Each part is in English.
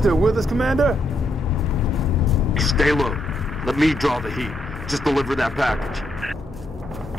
Still with us, Commander? Stay low. Let me draw the heat. Just deliver that package.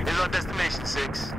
Here's our destination, Six.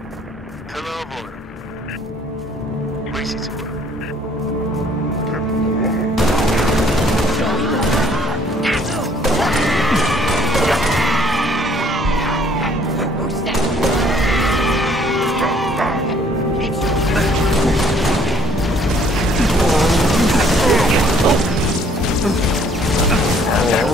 Pillar of Autumn. Brace you to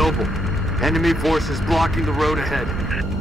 Noble. Enemy forces blocking the road ahead.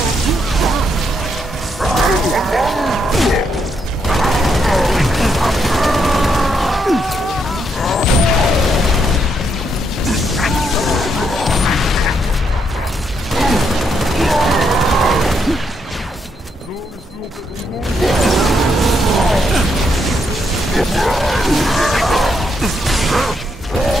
Yeah.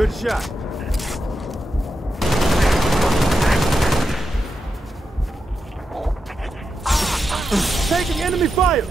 Good shot. Taking enemy fire!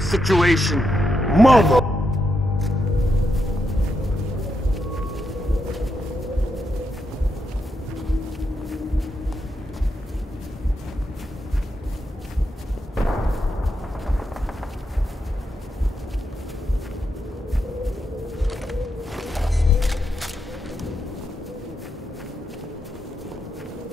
Situation. Mother!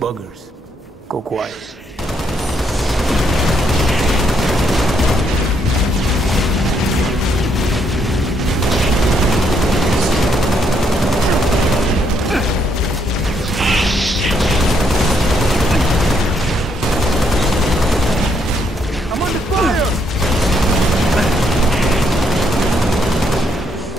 Buggers. Go quiet.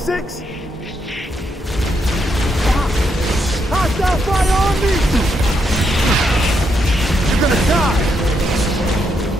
Six! Hostile fire on me! You're gonna die!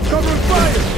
Covering fire!